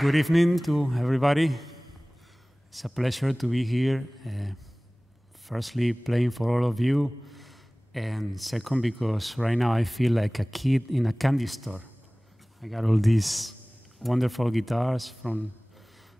Good evening to everybody. It's a pleasure to be here. Uh, firstly, playing for all of you, and second, because right now I feel like a kid in a candy store. I got all these wonderful guitars from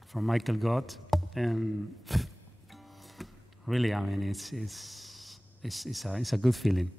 from Michael Gotz, and really, I mean, it's it's it's, it's, a, it's a good feeling.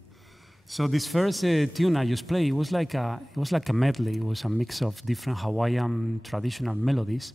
So this first uh, tune I just played, it was like a it was like a medley. It was a mix of different Hawaiian traditional melodies.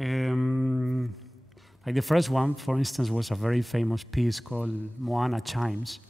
Um, like the first one, for instance, was a very famous piece called Moana Chimes.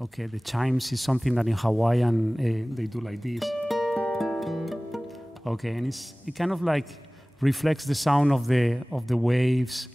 Okay, the chimes is something that in Hawaiian uh, they do like this. Okay, and it's it kind of like reflects the sound of the of the waves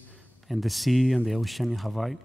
and the sea and the ocean in Hawaii.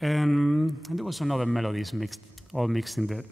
And, and there was another melodies mixed all mixed in there.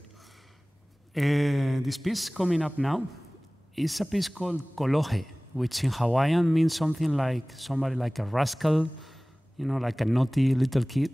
Uh, this piece coming up now is a piece called Kolohe, which in Hawaiian means something like somebody like a rascal, you know, like a naughty little kid.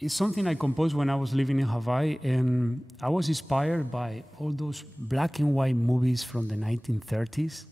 It's something I composed when I was living in Hawaii, and I was inspired by all those black and white movies from the 1930s.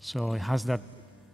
So it has that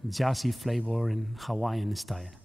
jazzy flavor in Hawaiian style.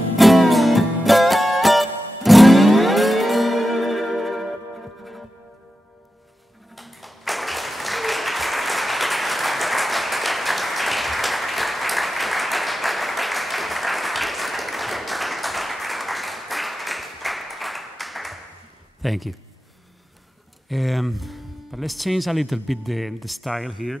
Change a little bit the, the style here,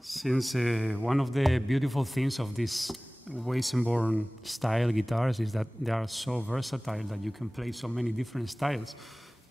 since uh, one of the beautiful things of these Weissenborn style guitars is that they are so versatile that you can play so many different styles.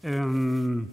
Um,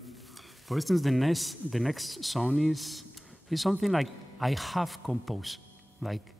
for instance, the next, the next song is, is something like I have composed. Like,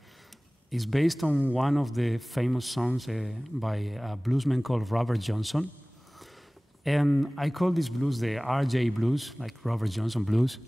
it's based on one of the famous songs uh, by a bluesman called Robert Johnson. And I call this blues the RJ blues, like Robert Johnson blues.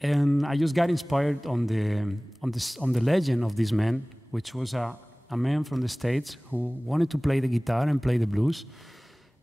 And I just got inspired on the, on the, on the legend of this man, which was a, a man from the States who wanted to play the guitar and play the blues.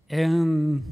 And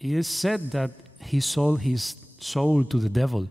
it is said that he sold his soul to the devil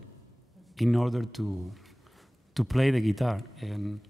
in order to, to play the guitar. And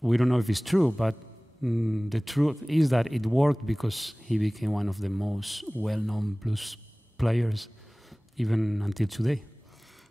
we don't know if it's true, but mm, the truth is that it worked because he became one of the most well known blues players, even until today.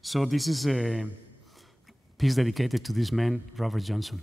So, this is a piece dedicated to this man, Robert Johnson.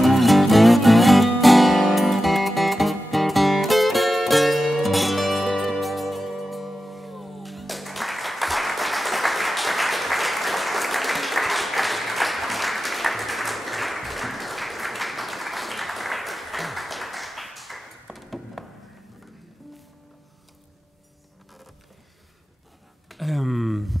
Um,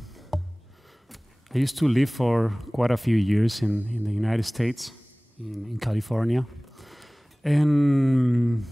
I used to live for quite a few years in, in the United States, in, in California. And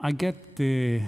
I get the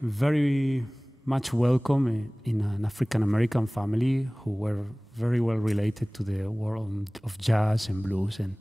very much welcome in an African American family who were very well related to the world of jazz and blues. And,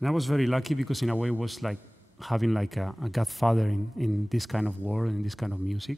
and I was very lucky because, in a way, it was like having like a, a godfather in, in this kind of world, in this kind of music.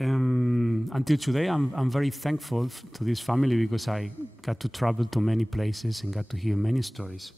Um, until today, I'm, I'm very thankful to this family because I got to travel to many places and got to hear many stories.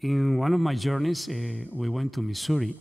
In one of my journeys, uh, we went to Missouri,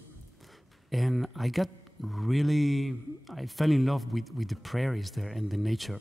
and I got really, I fell in love with, with the prairies there and the nature.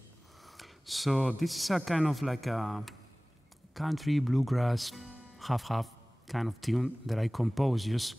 So this is a kind of like a country bluegrass, half half kind of tune that I composed just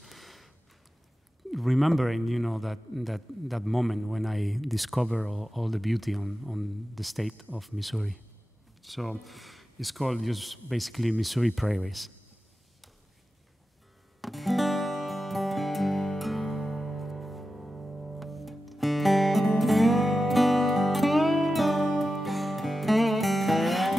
remembering, you know, that, that, that moment when I discover all, all the beauty on, on the state of Missouri. So it's called just basically Missouri Prairies.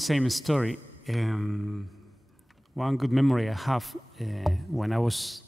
The same story, um, one good memory I have uh, when I was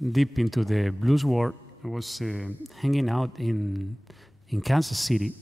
deep into the blues world, I was uh, hanging out in in Kansas City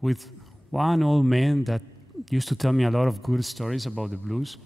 with one old man that used to tell me a lot of good stories about the blues.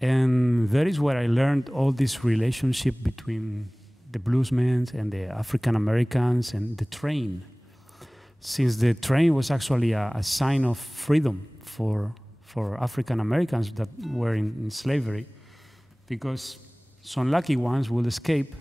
And that is where I learned all this relationship between the bluesmen and the African Americans and the train. Since the train was actually a, a sign of freedom for, for African Americans that were in, in slavery, because some lucky ones would escape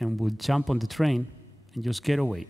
and would jump on the train and just get away.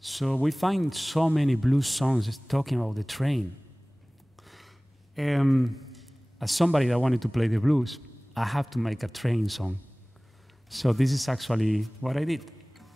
So we find so many blues songs talking about the train. Um, as somebody that wanted to play the blues, I have to make a train song. So this is actually what I did.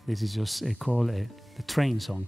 This is just a call a, the train song.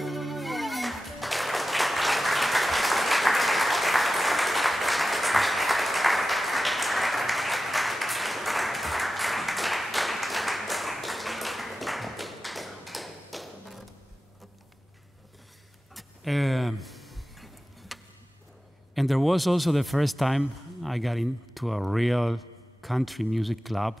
Was also the first time I got into a real country music club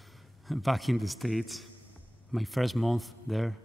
back in the States, my first month there.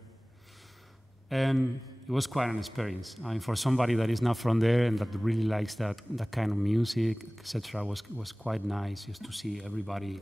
And it was quite an experience. I mean, for somebody that is not from there and that really likes that, that kind of music, etc., was, was quite nice just to see everybody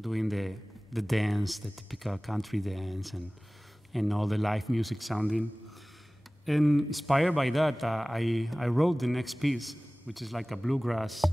doing the, the dance, the typical country dance, and, and all the live music sounding. And inspired by that, uh, I, I wrote the next piece, which is like a bluegrass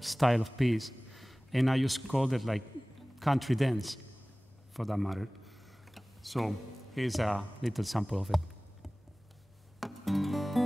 style of piece. And I just called it like country dance, for that matter. So here's a little sample of it.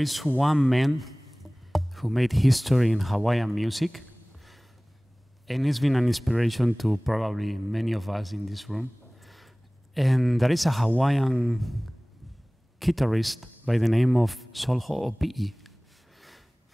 There is one man who made history in Hawaiian music, and he's been an inspiration to probably many of us in this room. And there is a Hawaiian guitarist by the name of Sol Ho'opi'i.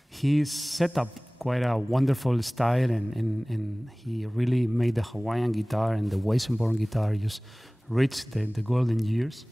He set up quite a wonderful style, and, and, and he really made the Hawaiian guitar and the Weissenborn guitar just reach the, the golden years.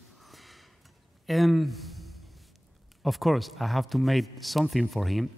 And of course, I have to make something for him.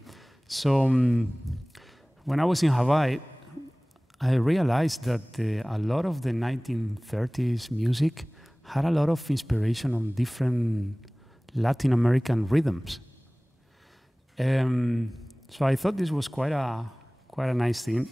So um, when I was in Hawaii, I realized that a lot of the 1930s music had a lot of inspiration on different Latin American rhythms. Um, so I thought this was quite a quite a nice thing,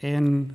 and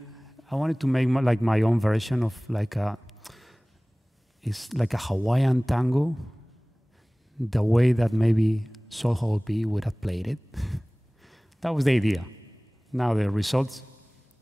I wanted to make my, like my own version of like a it's like a Hawaiian tango the way that maybe Sol Ho'opi'i would have played it. that was the idea. Now the results,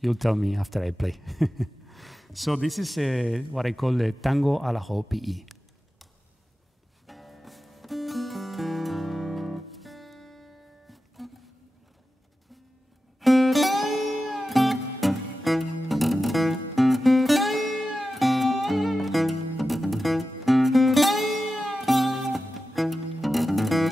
you'll tell me after I play. so this is uh, what I call the tango a la Ho'opi'i.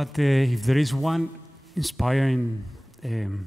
But uh, if there is one inspiring um,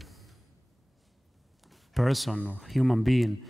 person or human being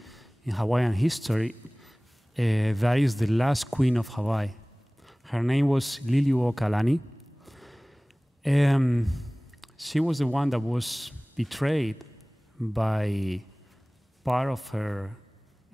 in Hawaiian history, uh, that is the last queen of Hawaii. Her name was Liliuokalani. Um, she was the one that was betrayed by part of her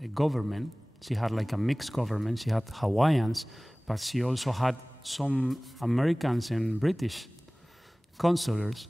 uh, government. She had like a mixed government. She had Hawaiians, but she also had some Americans and British consulars.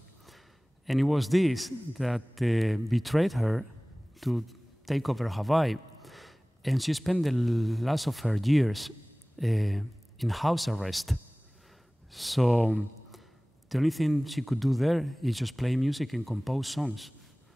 And it was this that uh, betrayed her to take over Hawaii. And she spent the last of her years uh, in house arrest. So the only thing she could do there is just play music and compose songs.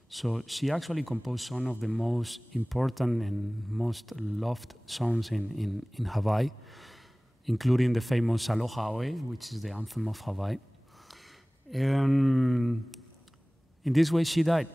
So she actually composed some of the most important and most loved songs in, in, in Hawaii, including the famous Aloha Oe, which is the anthem of Hawaii. And in this way, she died,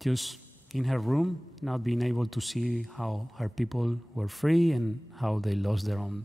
just in her room, not being able to see how her people were free and how they lost their own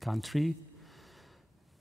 country.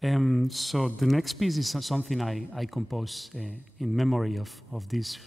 Um, so the next piece is something I, I composed uh, in memory of, of this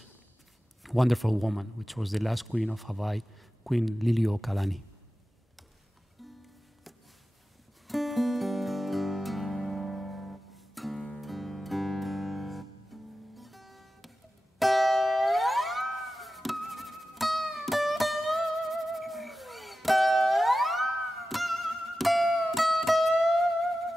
wonderful woman, which was the last queen of Hawaii, Queen Liliuokalani.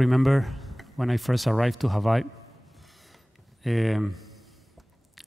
Remember when I first arrived to Hawaii. Um,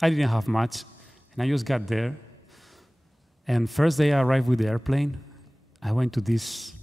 I didn't have much, and I just got there. And first day I arrived with the airplane, I went to this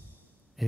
uh,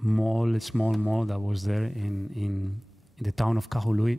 mall, a small mall that was there in, in, in the town of Kahului,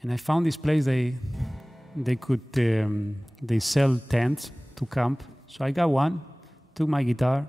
and I found this place. They they could um, they sell tents to camp. So I got one, took my guitar,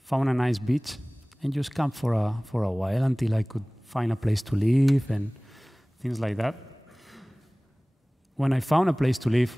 found a nice beach, and just camp for a for a while until I could find a place to live and things like that. When I found a place to live,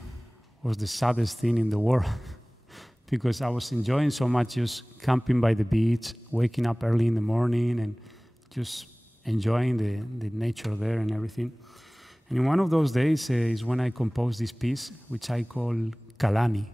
was the saddest thing in the world because I was enjoying so much just camping by the beach, waking up early in the morning, and just enjoying the, the nature there and everything. And in one of those days uh, is when I composed this piece, which I call Kalani.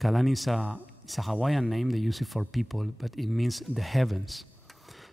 Kalani is a, is a Hawaiian name, they use it for people, but it means the heavens.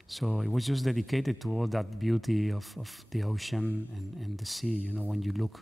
So it was just dedicated to all that beauty of, of the ocean and, and the sea. You know, when you look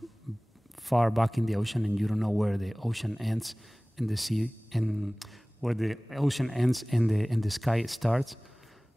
far back in the ocean and you don't know where the ocean ends and the sea and where the ocean ends and the, and the sky starts.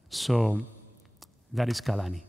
So that is Kalani.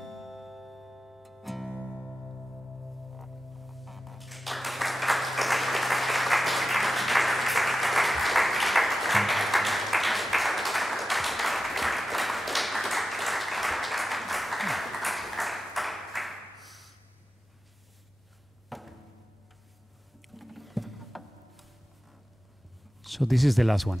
So this is the last one.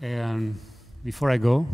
And before I go,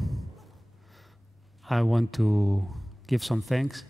I want to give some thanks.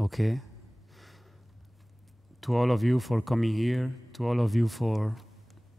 Okay. To all of you for coming here, to all of you for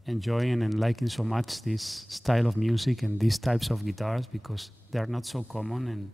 enjoying and liking so much this style of music and these types of guitars because they are not so common and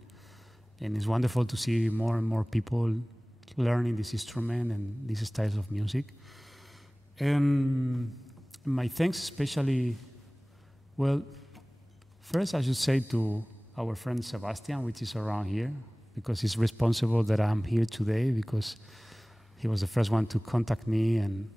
and it's wonderful to see more and more people learning this instrument and these styles of music. And my thanks especially, well, first I should say to our friend Sebastian, which is around here, because he's responsible that I'm here today because he was the first one to contact me and,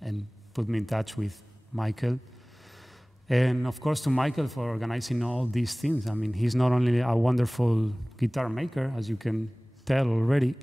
and put me in touch with Michael. And of course, to Michael for organizing all these things. I mean, he's not only a wonderful guitar maker, as you can tell already,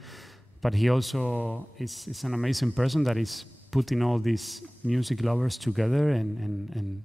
but he also is, is an amazing person that is putting all these music lovers together and, and, and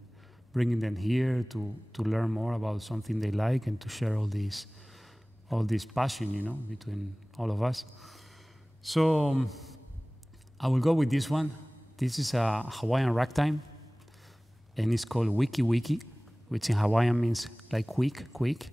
bringing them here to, to learn more about something they like and to share all these all this passion, you know, between all of us. So um, I will go with this one. This is a Hawaiian ragtime and it's called Wiki Wiki, which in Hawaiian means like quick, quick.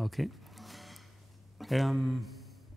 Okay. Um,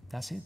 that's it.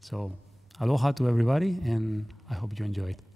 So, aloha to everybody, and I hope you enjoy it.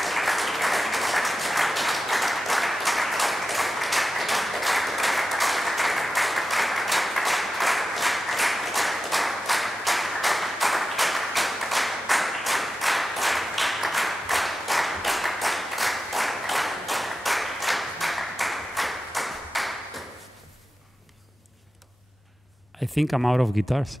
Think I'm out of guitars.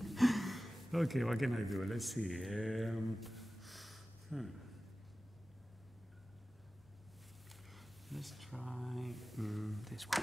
okay, what can I do? Let's see. Um, hmm. Let's try mm, this one.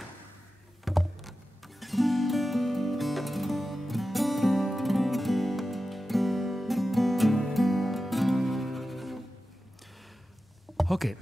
Okay.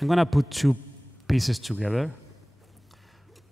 I'm gonna put two pieces together.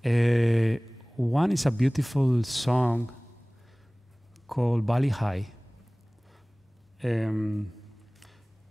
Uh, one is a beautiful song called Bali Ha'i. Um,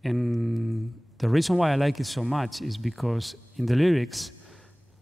and the reason why I like it so much is because in the lyrics,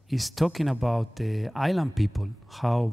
it's talking about the island people, how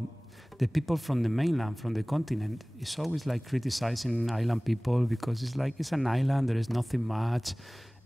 the people from the mainland, from the continent, is always like criticizing island people because it's like it's an island, there is nothing much,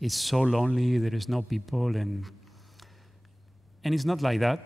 it's so lonely, there is no people, and and it's not like that.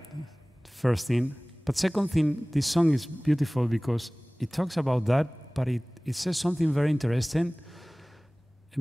First thing, but second thing, this song is beautiful because it talks about that, but it, it says something very interesting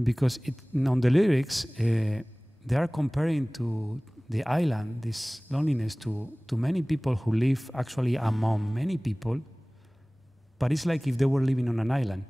because it, on the lyrics, uh, they are comparing to the island, this loneliness, to, to many people who live actually among many people, but it's like if they were living on an island,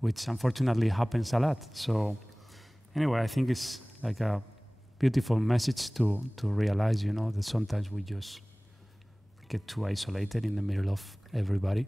which unfortunately happens a lot. So, anyway, I think it's like a beautiful message to, to realize, you know, that sometimes we just get too isolated in the middle of everybody.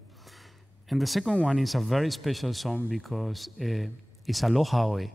And the second one is a very special song because uh, it's Aloha Oe.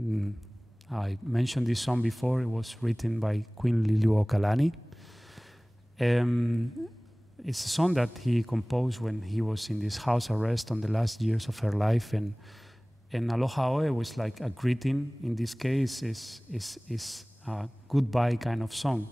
Mm, I mentioned this song before. It was written by Queen Liliuokalani. Um, it's a song that he composed when he was in this house arrest on the last years of her life. And, and Aloha Oe was like a greeting. In this case, is is is a goodbye kind of song.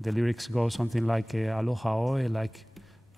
The lyrics go something like uh, Aloha Oe, like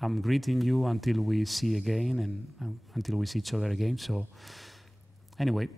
I'm greeting you until we see again and um, until we see each other again. So, anyway,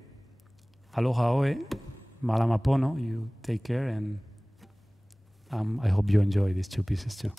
aloha oe, malama pono. You take care, and um, I hope you enjoy these two pieces too.